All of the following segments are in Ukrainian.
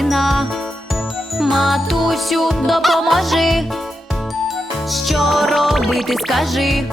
новина. Матусю, допоможи. Що робити, скажи.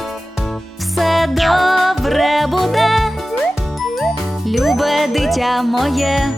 Все добре буде, любе дитя моє.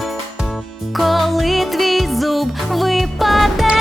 Коли твій зуб випаде,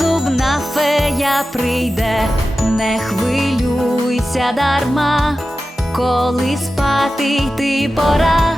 зубна фея прийде, не хвилюйся дарма, коли спати йти пора,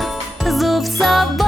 зуб візьми,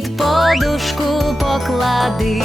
під подушку поклади.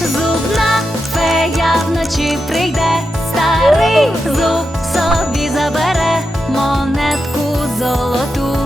Зубна фея вночі прийде, старий зуб собі забере монетку золоту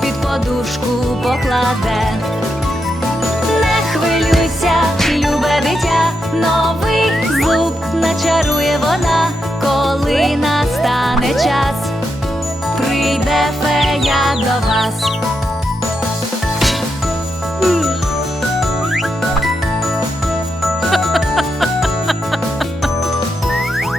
під подушку покладе.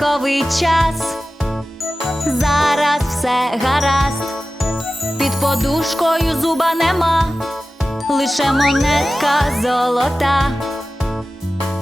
Настав час, зараз все гаразд, під подушкою зуба нема, лише монетка золота.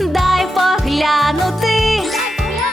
Дай поглянути,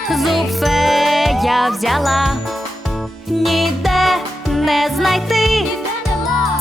зуб фея взяла, ніде не знайти,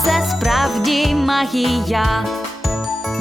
це справді магія.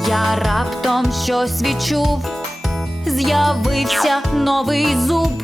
Я раптом щось відчув з'явився новий зуб.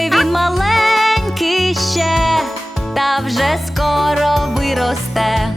Він маленький ще, та вже скоро виросте.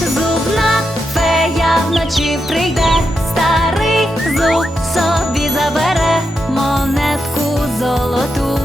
Зубна фея вночі прийде, старий зуб собі забере монетку золоту,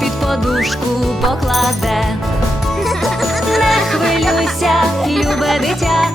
під подушку покладе. Не хвилюйся, любе дитя,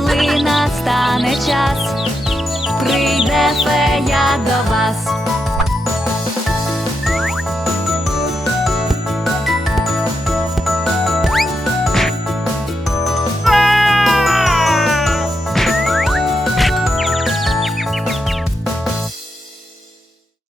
коли настане час, прийде фея до вас.